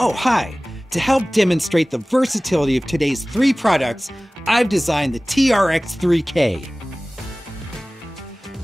Oh, hi! To help demonstrate the versatility of today's three products, I've designed the TRX3K.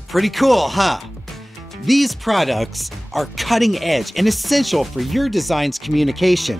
Pretty cool, huh? These products are cutting edge and essential for your design's communication.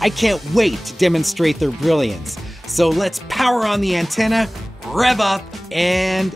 I can't wait to demonstrate their brilliance. So let's power on the antenna, rev up, and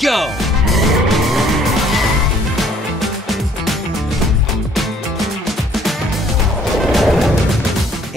go!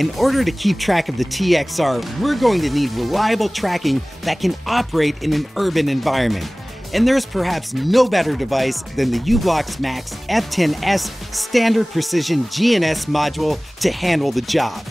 In order to keep track of the TXR, we're going to need reliable tracking that can operate in an urban environment. And there's perhaps no better device than the u-blox Max F10S standard precision GNSS module to handle the job.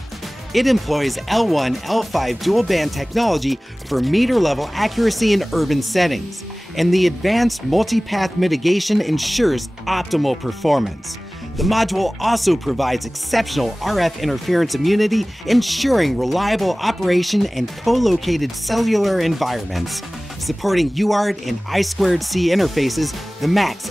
It employs L1, L5 dual band technology for meter level accuracy in urban settings, and the advanced multipath mitigation ensures optimal performance. The module also provides exceptional RF interference immunity, ensuring reliable operation in co-located cellular environments. Supporting UART and I2C interfaces, the Max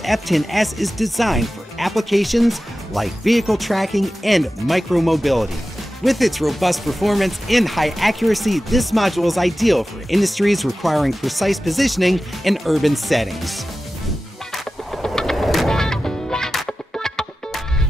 F10S is designed for applications like vehicle tracking and micromobility. With its robust performance and high accuracy, this module is ideal for industries requiring precise positioning in urban settings.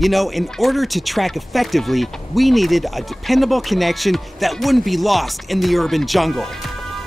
You know, in order to track effectively, we needed a dependable connection that wouldn't be lost in the urban jungle.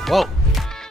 Whoa.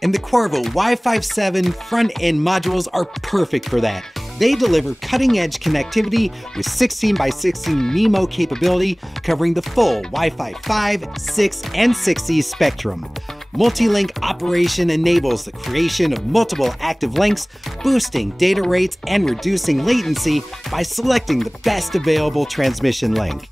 And the Qorvo Wi-Fi 7 front-end modules are perfect for that. They deliver cutting-edge connectivity with 16 by 16 MIMO capability covering the full Wi-Fi 5, 6, and 6E spectrum. Multi-link operation enables the creation of multiple active links, boosting data rates and reducing latency by selecting the best available transmission link.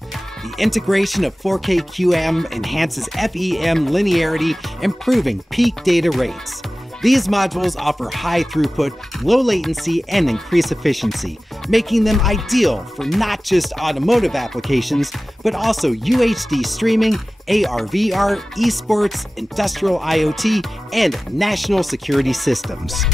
The integration of 4K QAM enhances FEM linearity, improving peak data rates. These modules offer high throughput, low latency, and increased efficiency, making them ideal for not just automotive applications, but also UHD streaming, AR/VR, esports, industrial IoT, and national security systems.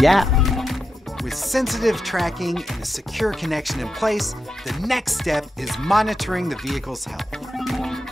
Yeah. With sensitive tracking and a secure connection in place, the next step is monitoring the vehicle's health.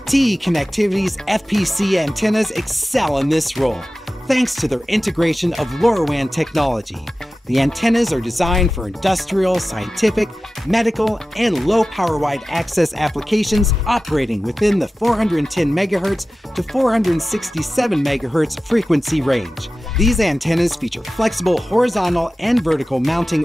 TE Connectivity's FPC antennas excel in this role, thanks to their integration of LoRaWAN technology. The antennas are designed for industrial, scientific, medical, and low power wide access applications operating within the 410 MHz to 467 MHz frequency range. These antennas feature flexible horizontal and vertical mounting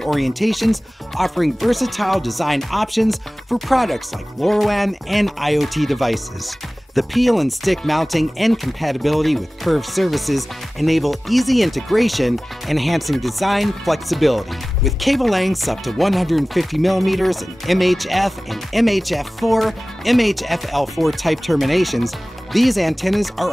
orientations, offering versatile design options for products like LoRaWAN and IoT devices. The peel and stick mounting and compatibility with curved surfaces enable easy integration, enhancing design flexibility. With cable lengths up to 150mm in MHF and MHF4, MHFL4 type terminations, these antennas are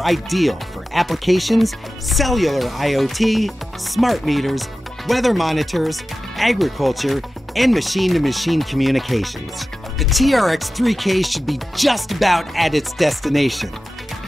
ideal for applications, cellular IoT, smart meters, weather monitors, agriculture, and machine-to-machine -machine communications the TRX 3K should be just about at its destination.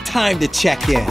Time to check in.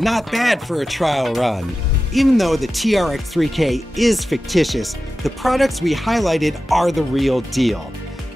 Not bad for a trial run. Even though the TRX 3K is fictitious, the products we highlighted are the real deal.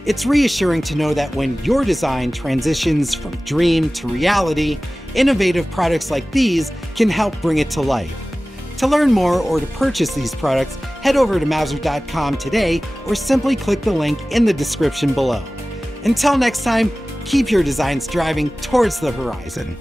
It's reassuring to know that when your design transitions from dream to reality, innovative products like these can help bring it to life. To learn more or to purchase these products, head over to Mouser.com today or simply click the link in the description below. Until next time, keep your designs driving towards the horizon.